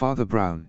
Father Brown.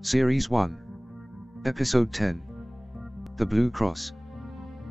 Series 1. Episode 10. The Blue Cross.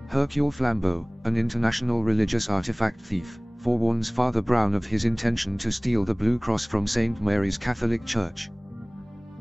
Hercule Flambeau, an international religious artifact thief, forewarns Father Brown of his intention to steal the Blue Cross from St. Mary's Catholic Church.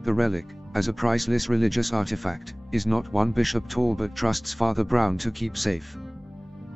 The relic, as a priceless religious artifact, is not one Bishop Talbot trusts Father Brown to keep safe.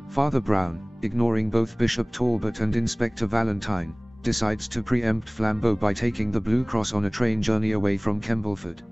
Father Brown, ignoring both Bishop Talbot and Inspector Valentine, decides to preempt Flambeau by taking the Blue Cross on a train journey away from Kembleford.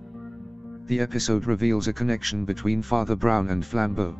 The episode reveals a connection between Father Brown and Flambeau.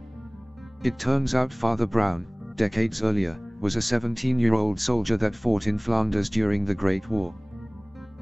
It turns out Father Brown, decades earlier, was a 17-year-old soldier that fought in Flanders during the Great War.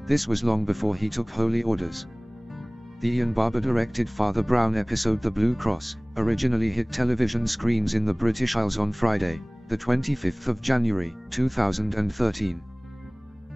This was long before he took holy orders. The Ian Barber directed Father Brown episode The Blue Cross, originally hit television screens in the British Isles on Friday, the 25th of January, 2013.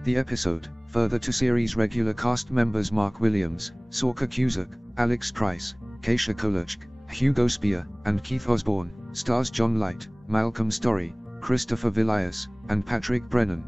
The episode, further to series regular cast members Mark Williams, Sorcha Cusack, Alex Price, Kasia Koleczek, Hugo Speer, and Keith Osborn, stars John Light, Malcolm Storry, Christopher Villiers, and Patrick Brennan.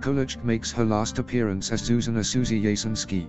Koleczek makes her last appearance as Zuzanna Susie Jasinski.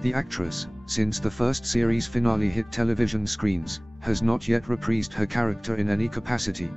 The actress, since the first series finale hit television screens, has not yet reprised her character in any capacity.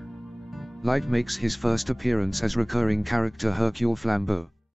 Light makes his first appearance as recurring character Hercule Flambeau.